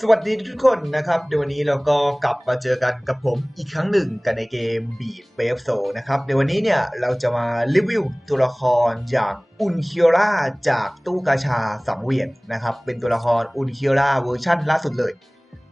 สวัสดีทุกคนนะครับเดี๋ยววันนี้เราก็กลับมาเจอกันกับผมอีกครั้งหนึ่งกันในเกม Beat w a v e s o นะครับเดี๋ยววันนี้เนี่ยเราจะมารีวิวตัวละครอย่างอุนคิโอราจากตู้กาชาสังเวียนนะครับเป็นตัวละครอุนคิโอราเวอร์ชั่นล่าสุดเลย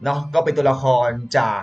เนาะก็เป็นตัวละครจาก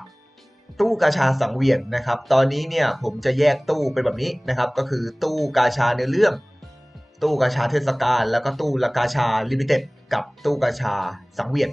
ตู้กาชาสังเวียนนะครับตอนนี้เนี่ยผมจะแยกตู้เป็นแบบนี้นะครับก็คือตู้กาชาในเรื่อง ตู้กาชาเทศกาลแล้วก็ตู้ละกาชาลิมิเต็ดกับตู้กาชาสังเวียน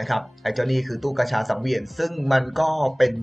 นะครับไอ้เจ้านี่คือตู้กาชาสังเวียน ซึ่งมันก็เป็น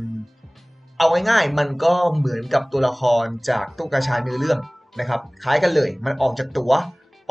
เอาง่ายๆมันก็เหมือนกับตัวละครจากตู้กาชาเนื้อเรื่องนะครับคล้ายกันเลย มันออกจากตัว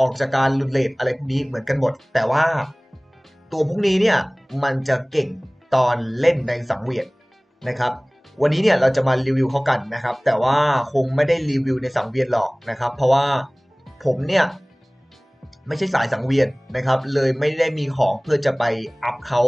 ออกจากการลุนเลทอะไรพวกนี้เหมือนกันหมด แต่ว่าตัวพวกนี้เนี่ยมันจะเก่งตอนเล่นในสังเวียนนะครับวันนี้เนี่ยเราจะมารีวิวเขากันนะครับ แต่ว่าคงไม่ได้รีวิวในสังเวียนหรอกนะครับ เพราะว่าผมเนี่ย ไม่ใช่สายสังเวียนนะครับ เลยไม่ได้มีของเพื่อจะไปอัพเขา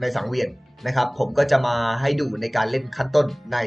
ในสังเวียนนะครับ ผมก็จะมาให้ดูในการเล่นขั้นต้นใน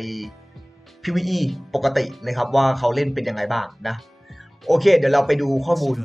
PVE ปกตินะครับ ว่าเขาเล่นเป็นยังไงบ้างนะ โอเค เดี๋ยวเราไปดูข้อมูล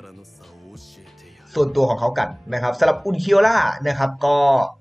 ส่วนตัวของเขากันนะครับสำหรับอุนคิโอล่านะครับก็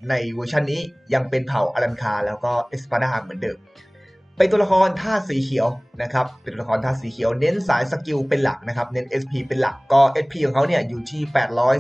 ในเวอร์ชันนี้ยังเป็นเผ่าอารันคาแล้วก็เอสปาดาเหมือนเดิม เป็นตัวละครท่าสีเขียวนะครับเป็นตัวละครท่าสีเขียวเน้นสายสกิลเป็นหลักนะครับเน้น SP เป็นหลักก็ SP ของเขาเนี่ยอยู่ที่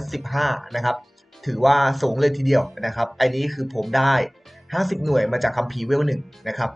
815 นะครับถือว่าสูงเลยทีเดียวนะครับอันนี้คือผมได้ 50 หน่วยมาจากคัมภีร์เวลหนึ่งนะครับ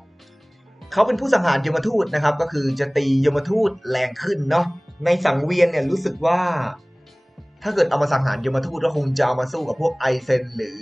เขาเป็นผู้สังหารยมทูตนะครับก็คือจะตียมทูตแรงขึ้นเนาะในสังเวียนเนี่ยรู้สึกว่า ถ้าเกิดเอามาสังหารยมทูตก็คงจะเอามาสู้กับพวกไอเซนหรือ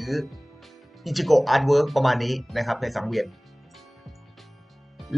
อิจิโกะอาร์ตเวิร์กประมาณนี้นะครับในสังเวียน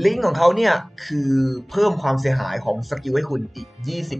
ลิงก์ของเขาเนี่ยคือเพิ่มความเสียหายของสกิลให้คุณอีก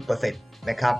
20%นะครับ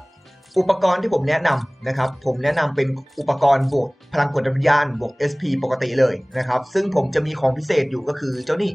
อุปกรณ์ที่ผมแนะนำนะครับ ผมแนะนำเป็นอุปกรณ์บวกพลังกดวิญญาณบวก SP ปกติเลยนะครับ ซึ่งผมจะมีของพิเศษอยู่ก็คือเจ้านี่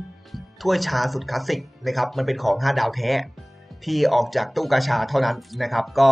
ถ้วยชาสุดคลาสสิกนะครับ มันเป็นของ 5 ดาวแท้ ที่ออกจากตู้กาชาเท่านั้นนะครับ ก็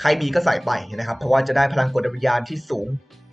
ใครมีก็ใส่ไปนะครับ เพราะว่าจะได้พลังกดวิญญาณที่สูง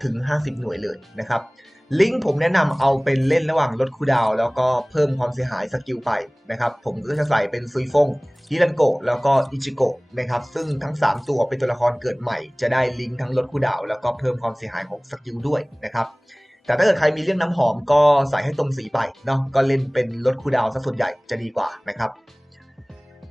ถึง 50 หน่วยเลยนะครับ ลิงก์ผมแนะนำเอาเป็นเล่นระหว่างลดคูดาวแล้วก็เพิ่มความเสียหายสกิลไปนะครับ ผมก็จะใส่เป็นซุยฟงฮิรันโกะแล้วก็อิจิโกะนะครับ ซึ่งทั้ง 3 ตัวเป็นตัวละครเกิดใหม่ จะได้ลิงก์ทั้งลดคูดาวแล้วก็เพิ่มความเสียหายของสกิลด้วยนะครับแต่ถ้าเกิดใครมีเรื่องน้ำหอมก็ใส่ให้ตรงสีไปเนาะก็เล่นเป็นลดคูดาวซะส่วนใหญ่จะดีกว่านะครับ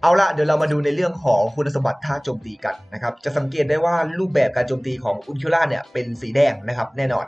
เอาละเดี๋ยวเรามาดูในเรื่องของคุณสมบัติท่าโจมตีกันนะครับ จะสังเกตได้ว่ารูปแบบการโจมตีของอุนคิล่าเนี่ยเป็นสีแดงนะครับ แน่นอน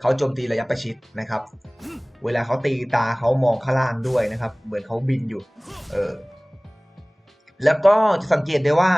เขาโจมตีระยะประชิดนะครับ เวลาเขาตีตาเขามองข้างล่างด้วยนะครับ เหมือนเขาบินอยู่ เออ แล้วก็จะสังเกตได้ว่า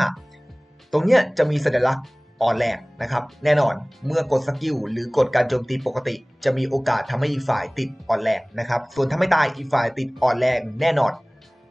ตรงเนี้ยจะมีสัญลักษณ์อ่อนแรงนะครับ แน่นอน เมื่อกดสกิลหรือกดการโจมตีปกติ จะมีโอกาสทำให้อีกฝ่ายติดอ่อนแรงนะครับ ส่วนถ้าไม่ตายอีกฝ่ายติดอ่อนแรงแน่นอน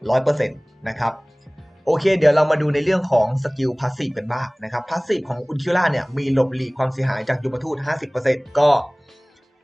100%นะครับ โอเค เดี๋ยวเรามาดูในเรื่องของสกิลพาสซีฟกันบ้างนะครับพาสซีฟของอุนคิล่าเนี่ยมีหลบหลีกความเสียหายจากยมทูต 50%ก็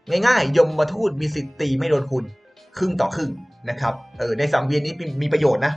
ง่ายๆยมทูตมีสิทธิ์ตีไม่โดนคุณ ครึ่งต่อครึ่งนะครับเออในสังเวียนนี้มีประโยชน์นะ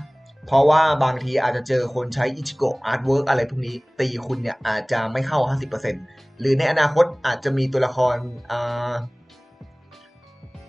เพราะว่าบางทีอาจจะเจอคนใช้อิจิโกะอาร์ตเวิร์กอะไรพวกนี้ ตีคุณเนี่ยอาจจะไม่เข้า 50%หรือในอนาคตอาจจะมีตัวละครอ่า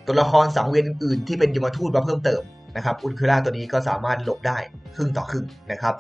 ตัวละครสังเวียนอื่นๆที่เป็นยมทูตมาเพิ่มเติม นะครับอุลคิล่าตัวนี้ก็สามารถหลบได้ครึ่งต่อครึ่งนะครับ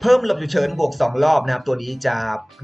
เพิ่มหลบฉุกเฉินบวก 2 รอบนะครับ ตัวนี้จะ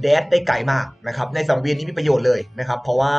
แดดได้ไกลมากนะครับ ในสังเวียนนี้มีประโยชน์เลยนะครับ เพราะว่า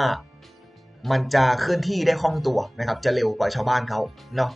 มันจะเคลื่อนที่ได้คล่องตัวนะครับ จะเร็วกว่าชาวบ้านเขาเนาะ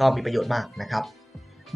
ก็มีประโยชน์มากนะครับ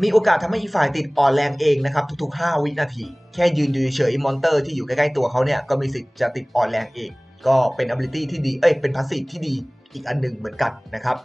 มีโอกาสทำให้อีกฝ่ายติดอ่อนแรงเองนะครับ ทุก ๆ 5 วินาที แค่ยืนดูเฉยมอนเตอร์ที่อยู่ใกล้ๆตัวเขาเนี่ยก็มีสิทธิ์จะติดอ่อนแรงเอง ก็เป็น ability ที่ดีเอ้ยเป็น passive ที่ดีอีกอันหนึ่งเหมือนกันนะครับ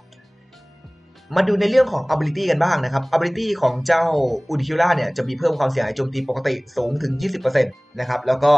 มาดูในเรื่องของ ability กันบ้างนะครับ ability ของเจ้าอุนคิล่าเนี่ยจะมีเพิ่มความเสียหายโจมตีปกติสูงถึง 20%นะครับ แล้วก็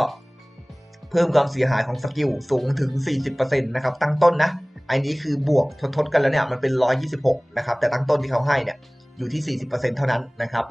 เพิ่มความเสียหายของสกิลสูงถึง 40%นะครับ ตั้งต้นนะ อันนี้คือบวกทดๆกันแล้วเนี่ยมันเป็น 126 นะครับ แต่ตั้งต้นที่เขาให้เนี่ยอยู่ที่ 40%เท่านั้นนะครับ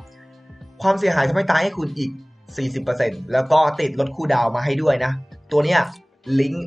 ความเสียหายทำให้ตายให้คุณอีก 40%แล้วก็ติดลดคูลดาวมาให้ด้วยนะ ตัวเนี้ยลิงก์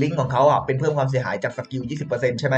ลิงก์ของเขาอะเป็นเพิ่มความเสียหายจากสกิล 20%ใช่ไหม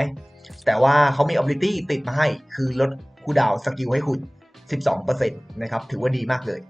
แต่ว่าเขามี ability ติดมาให้ คือลดคูดาวสกิลให้คุณ 12%นะครับ ถือว่าดีมากเลย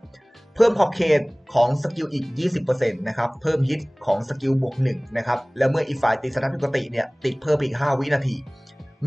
เพิ่มขอบเขตของสกิลอีก 20%นะครับ เพิ่มฮิตของสกิลบวก1นะครับ แล้วเมื่ออีกฝ่ายติดสถานปกติเนี่ย ติดเพิ่มอีก 5 วินาที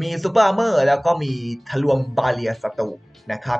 มีซูเปอร์อาร์เมอร์แล้วก็มีทะลวงบาเลียศัตรูนะครับ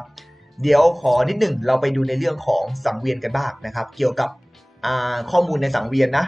เดี๋ยวขอนิดหนึ่งเราไปดูในเรื่องของสังเวียนกันบ้างนะครับ เกี่ยวกับข้อมูลในสังเวียนนะ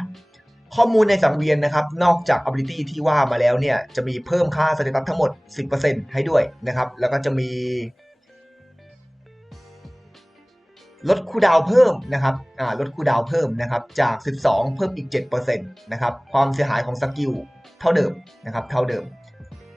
ข้อมูลในสังเวียนนะครับ นอกจาก ability ที่ว่ามาแล้วเนี่ย จะมีเพิ่มค่าสเตตัสทั้งหมด 10%ให้ด้วยนะครับ แล้วก็จะมีลดคูดาวเพิ่มนะครับอ่าลดคูดาวเพิ่มนะครับ จาก 12 เพิ่มอีก 7%นะครับ ความเสียหายของสกิลเท่าเดิมนะครับ เท่าเดิม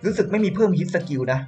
รู้สึกไม่มีเพิ่มฮิตสกิลนะ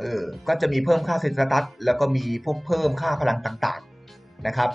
เออ ก็จะมีเพิ่มค่าสเตตัส แล้วก็มีพวกเพิ่มค่าพลังต่างๆ นะครับ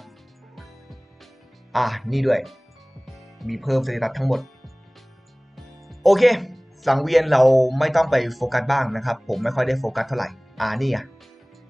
อ่า นี่ด้วย มีเพิ่มสเตตัสทั้งหมด โอเค สังเวียนเราไม่ต้องไปโฟกัสบ้างนะครับ ผมไม่ค่อยได้โฟกัสเท่าไหร่ อ่านี่อะ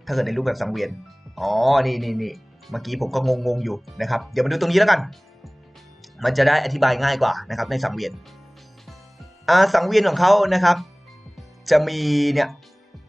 ถ้าเกิดในรูปแบบสังเวียน อ๋อ นี่นี่นี่เมื่อกี้ผมก็งงงๆอยู่นะครับ เดี๋ยวมาดูตรงนี้แล้วกัน มันจะได้อธิบายง่ายกว่านะครับ ในสังเวียน อ่า สังเวียนของเขานะครับ จะมีเนี่ย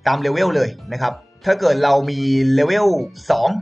ตามเลเวลเลยนะครับ ถ้าเกิดเรามีเลเวล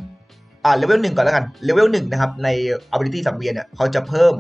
2อ่าเลเวล1ก่อนแล้วกันเลเวล1นะครับใน ability สังเวียนเนี่ยเขาจะเพิ่ม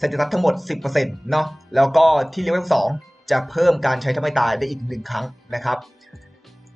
สเตตัสทั้งหมด 10%เนาะแล้วก็ที่เลเวล2จะเพิ่มการใช้ทำให้ตายได้อีก 1 ครั้งนะครับ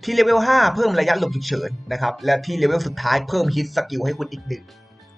ที่เลเวล5เพิ่มระยะหลบฉุกเฉินนะครับและที่เลเวลสุดท้ายเพิ่มฮิตสกิลให้คุณอีกหนึ่ง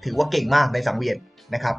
ถือว่าเก่งมากในสังเวียนนะครับ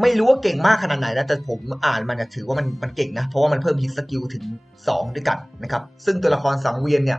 ไม่รู้ว่าเก่งมากขนาดไหนนะแต่ผมอ่านมันเนี่ยถือว่ามันมันเก่งนะ เพราะว่ามันเพิ่มฮิตสกิลถึง 2 ด้วยกันนะครับ ซึ่งตัวละครสังเวียนเนี่ย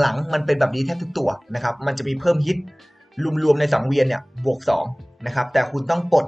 หลังๆ มันเป็นแบบนี้แทบทุกตัวนะครับ มันจะมีเพิ่มฮิตรวมๆในสังเวียนเนี่ยบวก2นะครับแต่คุณต้องปลด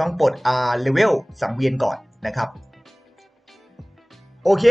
ต้องปลดอ่าเลเวลสังเวียนก่อนนะครับ โอเค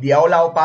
เดี๋ยวเราไป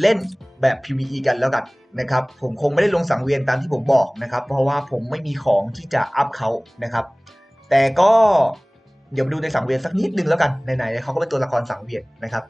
เล่นแบบ PVE กันแล้วกันนะครับ ผมคงไม่ได้ลงสังเวียนตามที่ผมบอกนะครับ เพราะว่าผมไม่มีของที่จะอัพเขานะครับ แต่ก็เดี๋ยวมาดูในสังเวียนสักนิดนึงแล้วกันไหนๆเขาก็เป็นตัวละครสังเวียนนะครับ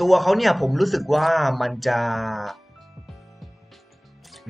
ตัวเขาเนี่ยผมรู้สึกว่ามันจะ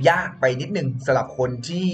ยากไปนิดนึงสำหรับคนที่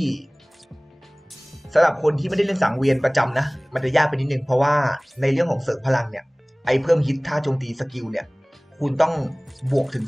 สำหรับคนที่ไม่ได้เล่นสังเวียนประจำนะ มันจะยากไปนิดนึง เพราะว่าในเรื่องของเสริมพลังเนี่ย ไอเพิ่มฮิตท่าโจมตีสกิลเนี่ย คุณต้องบวกถึง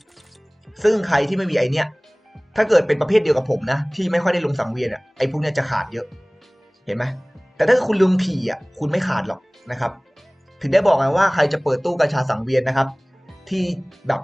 10 ซึ่งใครที่ไม่มีไอเนี้ยถ้าเกิดเป็นประเภทเดียวกับผมนะ ที่ไม่ค่อยได้ลงสังเวียนอะ ไอพวกเนี้ยจะขาดเยอะ เห็นไหม แต่ถ้าคุณลงถี่อะ คุณไม่ขาดหรอกนะครับ ถึงได้บอกไงว่าใครจะเปิดตู้กระชาสังเวียนนะครับ ที่แบบ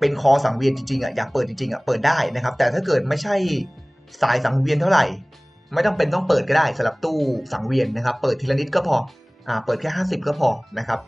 เป็นคอสังเวียนจริงๆอะ อยากเปิดจริงๆอะ เปิดได้นะครับ แต่ถ้าเกิดไม่ใช่สายสังเวียนเท่าไหร่ ไม่ต้องเป็นต้องเปิดก็ได้สำหรับตู้สังเวียนนะครับ เปิดทีละนิดก็พออ่าเปิดแค่ 50 ก็พอนะครับ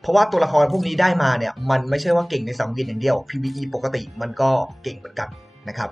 เพราะว่าตัวละครพวกนี้ได้มาเนี่ยมันไม่ใช่ว่าเก่งในสังเวียนอย่างเดียว PVE ปกติมันก็เก่งเหมือนกันนะครับ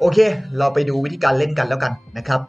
โอเค เราไปดูวิธีการเล่นกันแล้วกันนะครับ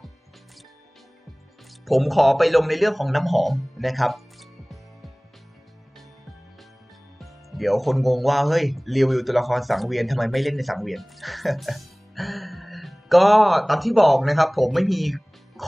ผมขอไปลงในเรื่องของน้ำหอมนะครับ เดี๋ยวคนงงว่าเฮ้ยรีวิวตัวละครสังเวียนทำไมไม่เล่นในสังเวียน ก็ตามที่บอกนะครับ ผมไม่มี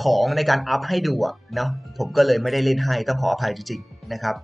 ของในการอัพให้ดูเนาะผมก็เลยไม่ได้เล่นให้ต้องขออภัยจริงๆนะครับ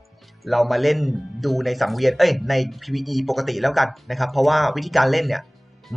เรามาเล่นดูในสังเวียนเอ้ยใน PVE ปกติแล้วกันนะครับ เพราะว่าวิธีการเล่นเนี่ย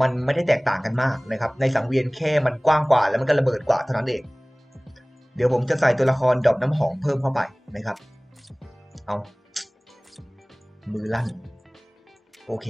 มันไม่ได้แตกต่างกันมากนะครับ ในสังเวียนแค่มันกว้างกว่าแล้วมันก็ระเบิดกว่าเท่านั้นเอง เดี๋ยวผมจะใส่ตัวละครดรอปน้ำหอมเพิ่มเข้าไปนะครับ เอา มือลั่น โอเค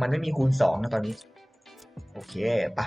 มันไม่มีคูณสองนะตอนนี้ โอเคปะ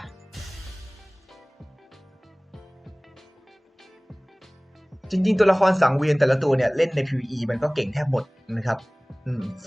จริงๆ ตัวละครสังเวียนแต่ละตัวเนี่ย เล่นใน PVE มันก็เก่งแทบหมดนะครับ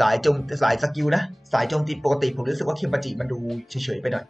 สายโจมสายสกิลนะ สายโจมตีปกติผมรู้สึกว่าเคมปาจิมันดูเฉยๆไปหน่อย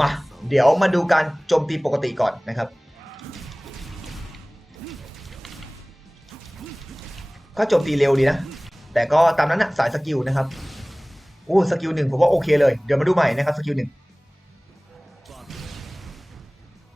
มา เดี๋ยวมาดูการโจมตีปกติก่อนนะครับ ก็โจมตีเร็วดีนะ แต่ก็ตามนั้นนะสายสกิลนะครับอู้สกิลหนึ่งผมว่าโอเคเลยเดี๋ยวมาดูใหม่นะครับสกิลหนึ่ง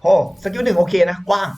โอ้สกิลหนึ่งโอเคนะกว้าง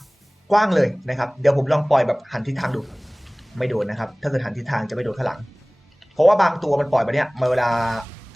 กว้างเลยนะครับ เดี๋ยวผมลองปล่อยแบบหันทิศทางดู ไม่โดนนะครับ ถ้าเกิดหันทิศทางจะไม่โดนข้างหลัง เพราะว่าบางตัวมันปล่อยไปเนี้ยมาเวลา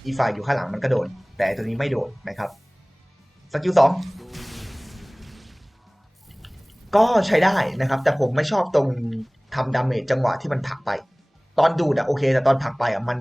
อีฝ่ายอยู่ข้างหลังมันก็โดน แต่ตัวนี้ไม่โดนนะครับสกิลสองก็ใช้ได้นะครับ แต่ผมไม่ชอบตรง ทำดาเมจจังหวะที่มันผักไป ตอนดูดอะโอเค แต่ตอนผักไปอะมัน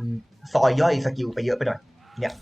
ซอยย่อยสกิลไปเยอะไปหน่อยเนี่ย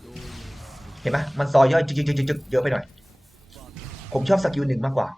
เห็นไหมมันซอยย่อยจึกๆๆเยอะไปหน่อย ผมชอบสกิลหนึ่งมากกว่า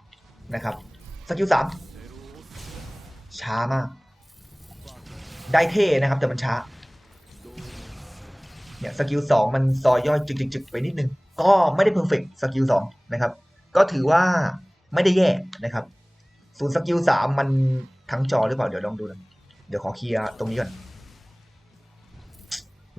นะครับสกิลสามช้ามาก ได้เท่นะครับ แต่มันช้าเนี่ยสกิลสองมันซอยย่อยจึกๆๆไปนิดนึง ก็ไม่ได้เพอร์เฟกสกิลสองนะครับ ก็ถือว่าไม่ได้แย่นะครับ ส่วนสกิลสามมัน ทั้งจอหรือเปล่าเดี๋ยวลองดูนะเดี๋ยวขอเคลียร์ตรงนี้ก่อน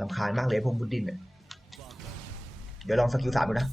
ลำคาญมากเลยพวกบุดดินเนี่ยเดี๋ยวลองสกิลสามดูนะ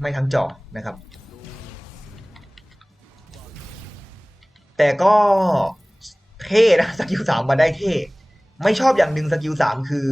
ไม่ทั้งจอนะครับ แต่ก็เท่นะสกิลสามมาได้เท่ไม่ชอบอย่างหนึ่งสกิลสามคือ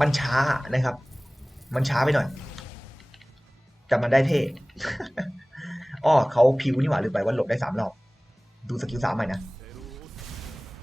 มันช้านะครับ มันช้าไปหน่อยแต่มันได้เท่ อ้อเขาพิวนี่หว่าลืมไปว่าหลบได้สามรอบ ดูสกิลสามใหม่นะ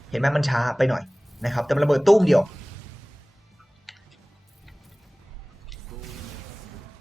เห็นไหมมันช้าไปหน่อยนะครับ แต่มันระเบิดตุ้มเดียว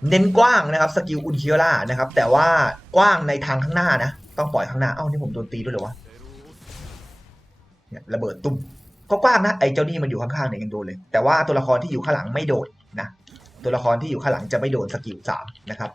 เน้นกว้างนะครับสกิลอุนคิโอล่านะครับ แต่ว่ากว้างในทางข้างหน้านะ ต้องปล่อยข้างหน้า เอ้านี่ผมโดนตีด้วยเหรอวะเนี่ยระเบิดตุ้มก็กว้างนะไอ้เจ้านี่มันอยู่ข้างๆเนี่ยยังโดนเลย แต่ว่าตัวละครที่อยู่ข้างหลังไม่โดนนะตัวละครที่อยู่ข้างหลังจะไม่โดนสกิลสามนะครับ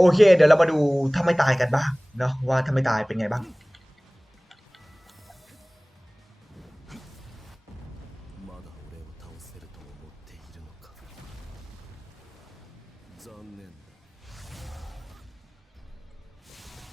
โอเค เดี๋ยวเรามาดูถ้าไม่ตายกันบ้างเนาะว่าถ้าไม่ตายเป็นไงบ้าง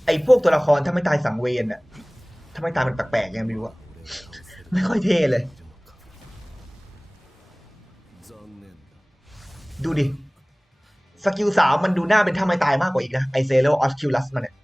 ไอ้พวกตัวละครถ้าไม่ตายสังเวียนอะถ้าไม่ตายมันแปลกๆยังไม่รู้อะไม่ค่อยเท่เลย ดูดิ สกิลสามมันดูหน้าเป็นท่าไม้ตายมากกว่าอีกนะ ไอเซโลออสคิวลัสมันเนี่ย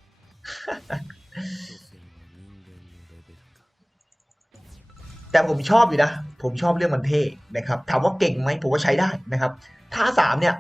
แต่ผมชอบอยู่นะ ผมชอบเรื่องมันเท่นะครับ ถามว่าเก่งไหมผมว่าใช้ได้นะครับท่าสามเนี่ย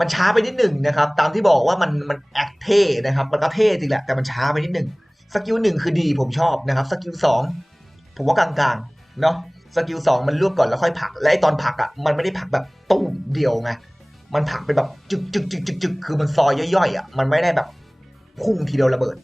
มันช้าไปนิดหนึ่งนะครับ ตามที่บอกว่ามันมันแอคเท่นะครับ มันก็เท่จริงแหละ แต่มันช้าไปนิดหนึ่งสกิลหนึ่งคือดีผมชอบนะครับ สกิลสองผมว่ากลางๆ เนาะสกิลสองมันลวกก่อนแล้วค่อยผัก และไอตอนผักอะ่ะมันไม่ได้ผักแบบตุ้มเดียวไง มันผักเป็นแบบจึกจึกจึกจึกจึกคือมันซอยย่อยๆอะมันไม่ได้แบบพุ่งทีเดียวระเบิด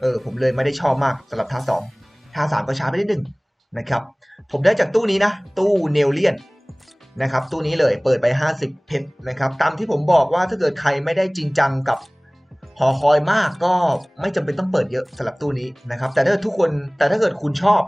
เออ ผมเลยไม่ได้ชอบมากสำหรับท่าสองท่าสามก็ช้าไปนิดหนึ่งนะครับ ผมได้จากตู้นี้นะ ตู้เนลเลียนนะครับ ตู้นี้เลยเปิดไป 50 เพชรนะครับ ตามที่ผมบอกว่าถ้าเกิดใครไม่ได้จริงจังกับหอคอยมากก็ไม่จำเป็นต้องเปิดเยอะสำหรับตู้นี้นะครับ แต่ถ้าทุกคนแต่ถ้าเกิดคุณชอบ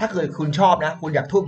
ถ้าเกิดคุณชอบนะ คุณอยากทุ่ม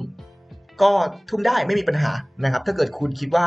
ก็ทุ่มได้ไม่มีปัญหานะครับ ถ้าเกิดคุณคิดว่า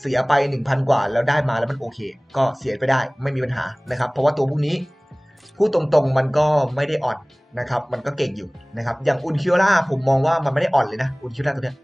เสียไป 1,000 กว่า แล้วได้มาแล้วมันโอเค ก็เสียไปได้ไม่มีปัญหานะครับ เพราะว่าตัวพวกนี้พูดตรงๆมันก็ไม่ได้อ่อนนะครับ มันก็เก่งอยู่นะครับ อย่างอุนคิโอล่าผมมองว่ามันไม่ได้อ่อนเลยนะอุนคิโอล่าตัวเนี้ย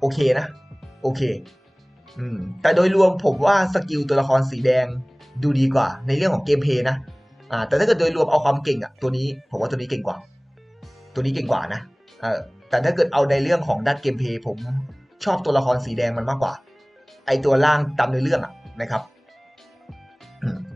โอเคนะ โอเค อืม แต่โดยรวมผมว่าสกิลตัวละครสีแดงดูดีกว่า ในเรื่องของเกมเพย์นะอ่า แต่ถ้าเกิดโดยรวมเอาความเก่งอะตัวนี้ผมว่าตัวนี้เก่งกว่า ตัวนี้เก่งกว่านะเออแต่ถ้าเกิดเอาในเรื่องของด้านเกมเพย์ผมชอบตัวละครสีแดงมันมากกว่า ไอตัวล่างตามในเรื่องอะนะครับ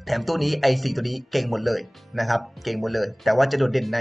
แถมตัวนี้ไอสีตัวนี้เก่งหมดเลยนะครับ เก่งหมดเลย แต่ว่าจะโดดเด่นใน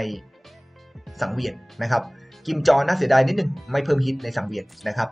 สังเวียนนะครับ กิมจอน่าเสียดายนิดนึงไม่เพิ่มฮิตในสังเวียนนะครับ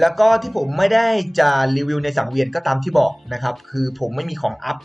แล้วก็ที่ผมไม่ได้จะรีวิวในสังเวียนก็ตามที่บอกนะครับ คือผมไม่มีของอัพ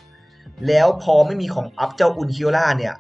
แล้วพอไม่มีของอัพเจ้าอุนคิโอล่าเนี่ย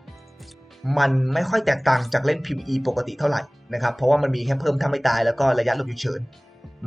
มันไม่ค่อยแตกต่างจากเล่น PVE ปกติเท่าไหร่นะครับ เพราะว่ามันมีแค่เพิ่มถ้าไม่ตายแล้วก็ระยะหลบอยู่เฉิน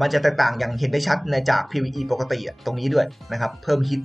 มันจะแตกต่างอย่างเห็นได้ชัดในจาก PVE ปกติตรงนี้ด้วยนะครับ เพิ่มฮิต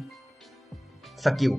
สกิล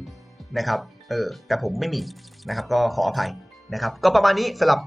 นะครับเออแต่ผมไม่มีนะครับก็ขออภัยนะครับ ก็ประมาณนี้สำหรับ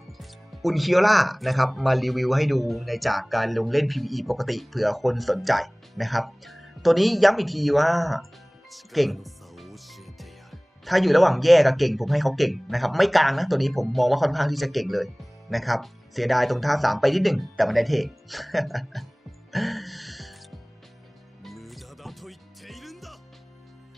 อุนคิโอล่านะครับมารีวิวให้ดูในจากการลงเล่น PVE ปกติเผื่อคนสนใจนะครับ ตัวนี้ย้ำอีกทีว่าเก่ง ถ้าอยู่ระหว่างแย่กับเก่ง ผมให้เขาเก่งนะครับ ไม่กลางนะตัวนี้ผมมองว่าค่อนข้างที่จะเก่งเลยนะครับ เสียดายตรงท่าสามไปนิดหนึ่งแต่มันได้เท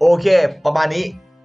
โอเค ประมาณนี้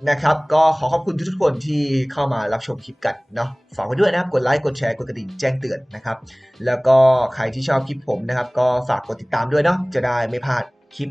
นะครับ ก็ขอขอบคุณทุกทุกคนที่เข้ามารับชมคลิปกันเนาะฝากไว้ด้วยนะครับ กดไลค์ กดแชร์ กดกระดิ่งแจ้งเตือนนะครับ แล้วก็ใครที่ชอบคลิปผมนะครับ ก็ฝากกดติดตามด้วยเนาะ จะได้ไม่พลาดคลิป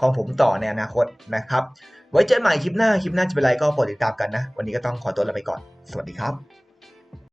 ของผมต่อในอนาคตนะครับ ไว้เจอใหม่คลิปหน้า คลิปหน้าจะเป็นไรก็โปรดติดตามกันนะ วันนี้ก็ต้องขอตัวลาไปก่อน สวัสดีครับ